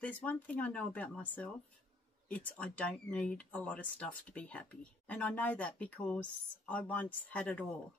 There's one thing I know about myself. It's I don't need a lot of stuff to be happy. And I know that because I once had it all.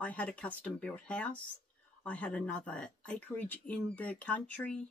I had a custom built house. I had another acreage in the country.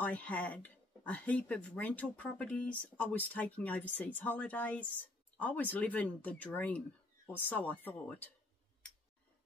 I had a heap of rental properties. I was taking overseas holidays. I was living the dream, or so I thought.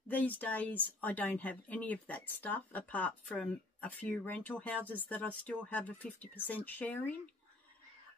These days, I don't have any of that stuff apart from a few rental houses that I still have a 50% share in.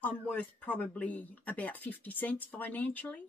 I'm worth probably about 50 cents financially,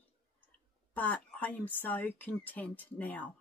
but I am so content now.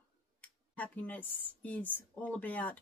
Happiness is all about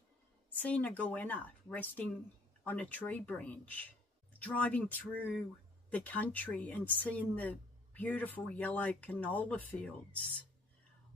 seeing a goanna resting on a tree branch, driving through the country and seeing the beautiful yellow canola fields,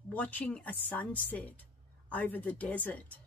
watching a sunset over the desert.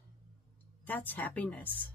That's happiness.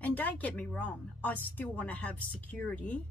And don't get me wrong, I still want to have security,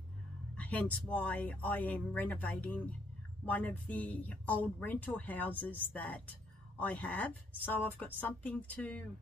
hence why I am renovating one of the old rental houses that I have. So I've got something to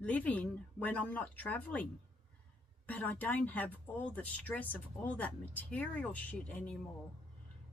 live in when I'm not travelling. But I don't have all the stress of all that material shit anymore.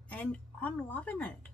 And I'm loving it.